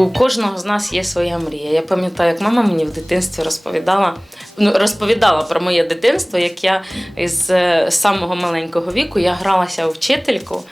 У кожного з нас є своя мрія. Я пам'ятаю, як мама мені в дитинстві розповідала, ну, розповідала про моє дитинство, як я із е, самого маленького віку я гралася у вчительку.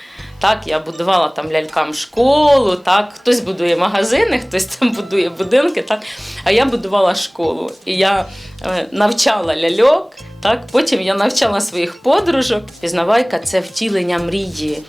Так, я будувала там лялькам школу, так, хтось будує магазини, хтось там будує будинки, так, а я будувала школу. І я е, навчала ляльок, так, потім я навчала своїх подружок. Пізнавайка це втілення мрії.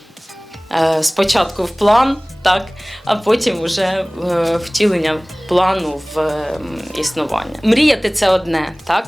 Е, спочатку в план, так, а потім вже е, втілення плану в е, існування. Мріяти це одне, так?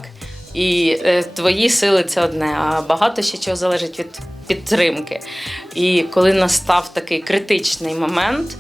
І е, твої сили це одне, а багато ще чого залежить від підтримки. І коли настав такий критичний момент,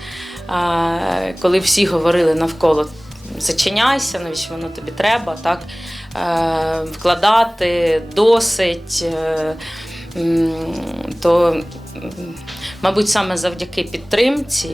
е, коли всі говорили навколо зачиняйся, навіщо воно тобі треба, так? Вкладати досить. то, мабуть, саме завдяки підтримці,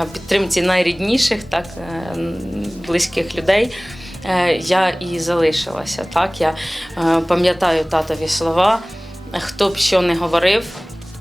е, підтримці найрідніших, так, е, близьких людей, е, я і залишилася. Так? Я пам'ятаю татові слова, хто б що не говорив,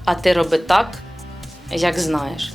а ти роби так, як знаєш.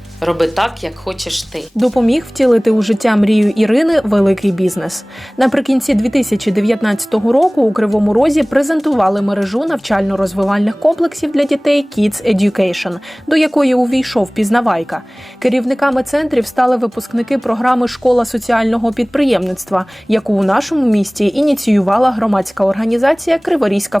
Роби так, як хочеш ти. Допоміг втілити у життя мрію Ірини великий бізнес. Наприкінці 2019 року у Кривому Розі презентували мережу навчально-розвивальних комплексів для дітей Kids Education, до якої увійшов пізнавайка. Керівниками центрів стали випускники програми Школа соціального підприємництва, яку у нашому місті ініціювала громадська організація Криворізька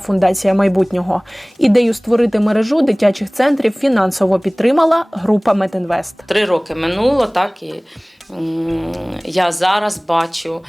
фундація майбутнього. Ідею створити мережу дитячих центрів фінансово підтримала група Метінвест. Три роки минуло, так і я зараз бачу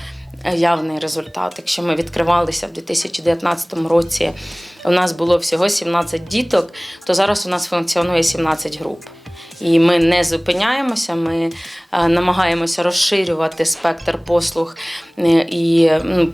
явний результат. Якщо ми відкривалися в 2019 році, у нас було всього 17 діток, то зараз у нас функціонує 17 груп. І ми не зупиняємося, ми е, намагаємося розширювати спектр послуг е, і ну,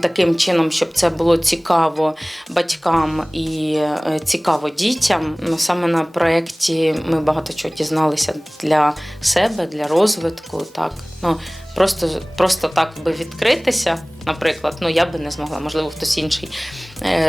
таким чином, щоб це було цікаво батькам і е, цікаво дітям. Ну, саме на проєкті ми багато чого дізналися для себе, для розвитку. Так. Ну, просто, просто так би відкритися, наприклад, ну я би не змогла, можливо, хтось інший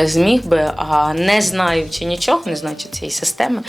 зміг би, а не знаючи нічого, не знаючи цієї системи,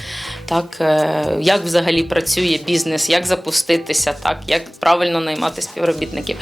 так, е, як взагалі працює бізнес, як запуститися, так, як правильно наймати співробітників.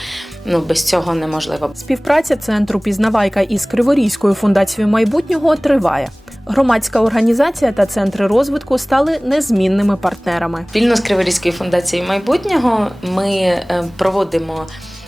Ну, без цього неможливо. Співпраця центру пізнавайка із Криворізькою фундацією майбутнього триває. Громадська організація та центри розвитку стали незмінними партнерами. Спільно з Криворізькою фундацією майбутнього ми е, проводимо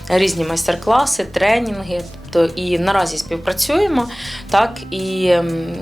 різні майстер-класи, тренінги. То і наразі співпрацюємо, так і ем,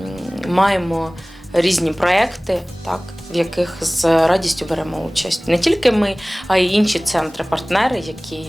маємо різні проекти, так в яких з радістю беремо участь. Не тільки ми, а й інші центри-партнери, які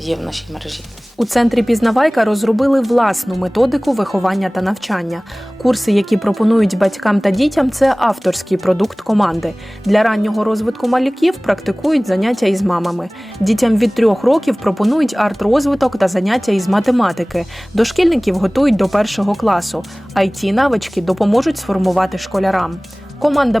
є в нашій мережі. У центрі пізнавайка розробили власну методику виховання та навчання. Курси, які пропонують батькам та дітям, це авторський продукт команди. Для раннього розвитку малюків практикують заняття із мамами. Дітям від трьох років пропонують арт-розвиток та заняття із математики. Дошкільників готують до першого класу. it навички допоможуть сформувати школярам. Команда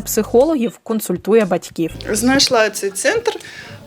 психологів консультує батьків. знайшла цей центр,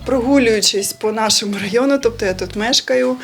прогулюючись по нашому району, тобто я тут мешкаю.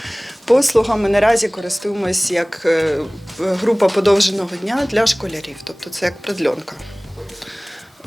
Послугами наразі користуємось як е, група подовженого дня для школярів, тобто це як предльонка.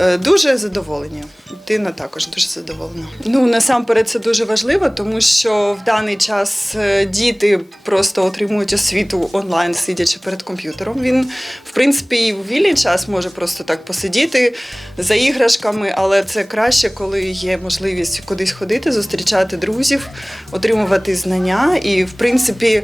Е, Дуже задоволені. Дитина також дуже задоволена. Ну насамперед це дуже важливо, тому що в даний час е, діти просто отримують освіту онлайн, сидячи перед комп'ютером. Він, в принципі, і в вільний час може просто так посидіти за іграшками, але це краще, коли є можливість кудись ходити, зустрічати друзів, отримувати знання. І, в принципі,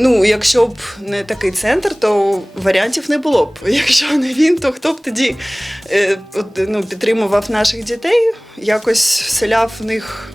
Ну, якщо б не такий центр, то варіантів не було б. Якщо не він, то хто б тоді е, ну, підтримував наших дітей, якось вселяв в них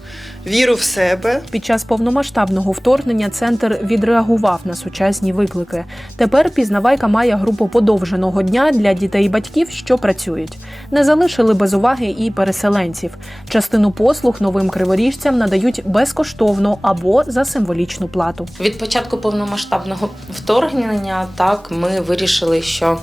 віру в себе. Під час повномасштабного вторгнення центр відреагував на сучасні виклики. Тепер пізнавайка має групу подовженого дня для дітей і батьків, що працюють. Не залишили без уваги і переселенців. Частину послуг новим криворіжцям надають безкоштовно або за символічну плату. Від початку повномасштабного вторгнення так ми вирішили, що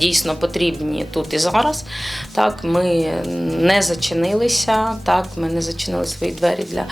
дійсно потрібні тут і зараз. Так, ми не зачинилися, так, ми не зачинили свої двері для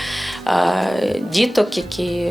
е, діток, які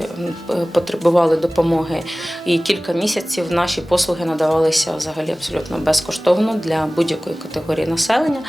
потребували допомоги. І кілька місяців наші послуги надавалися взагалі абсолютно безкоштовно для будь-якої категорії населення.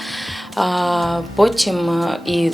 Потім е, і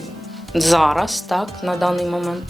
зараз, так, на даний момент,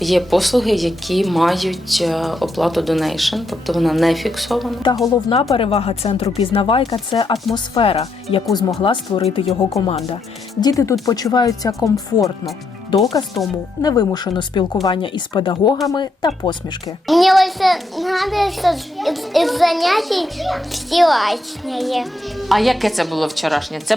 є послуги, які мають е, оплату донейшн, тобто вона не фіксована. Та головна перевага центру пізнавайка це атмосфера, яку змогла створити його команда. Діти тут почуваються комфортно. Доказ тому невимушено спілкування із педагогами та посмішки. Больше нравится из, из занятий вчерашнее. А яке це було вчорашнє? Це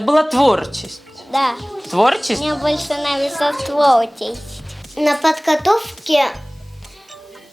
була творчість. Да, Творчість? мне больше нравится творчесть. На подготовке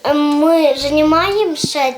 э, мы занимаемся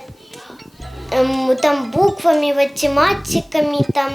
эм, там буквами, математиками, там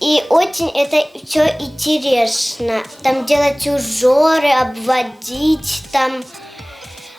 и очень это все интересно. Там делать ужоры, обводить, там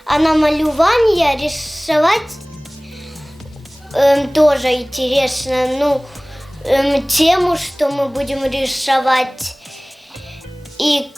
а на малювание рисовать эм, тоже интересно. Ну, эм, тему, что мы будем рисовать, и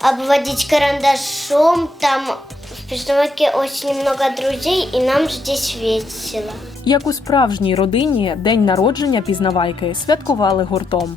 обводить карандашом. Там в Песномаке очень много друзей, и нам здесь весело. Як у справжній родині, день народження пізнавайки святкували гуртом.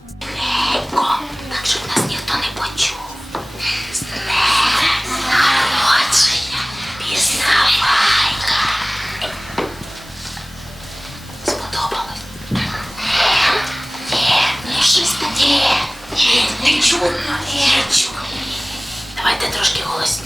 З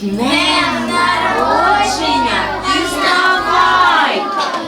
Днем народження, пізнавайка.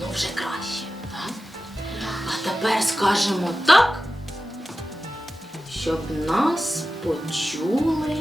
Ну, вже краще, так? А тепер скажемо так, щоб нас почули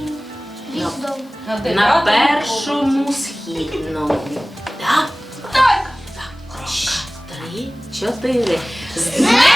на, на першому східному. Так? Так. Так. Три, чотири. З днем